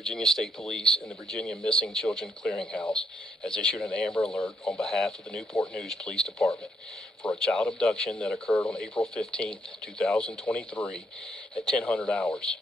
Virginia State Police and the Virginia Missing Children Clearinghouse has issued an Amber Alert on behalf of the Newport News Police Department for a child abduction that occurred on April 15, 2023 at 1000 hours.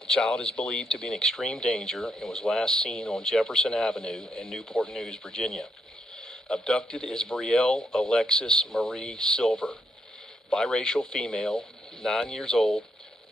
The child is believed to be in extreme danger and was last seen on Jefferson Avenue in Newport News, Virginia. Abducted is Brielle Alexis Marie Silver, biracial female, nine years old,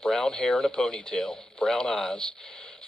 brown hair in a ponytail, brown eyes,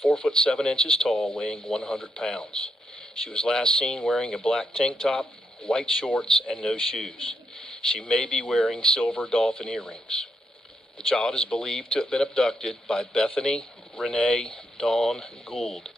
four foot seven inches tall, weighing 100 pounds. She was last seen wearing a black tank top, white shorts, and no shoes. She may be wearing silver dolphin earrings. The child is believed to have been abducted by Bethany Renee Dawn Gould,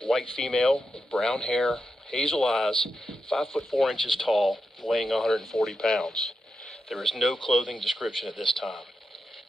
white female, brown hair, hazel eyes, five foot four inches tall, weighing 140 pounds. There is no clothing description at this time.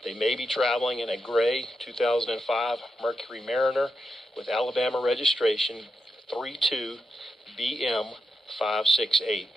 They may be traveling in a gray 2005 Mercury Mariner with Alabama registration 32BM568.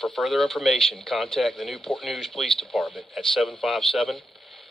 For further information, contact the Newport News Police Department at 757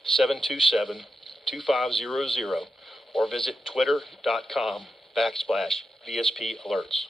727 2500 or visit twitter.com backslash VSP alerts.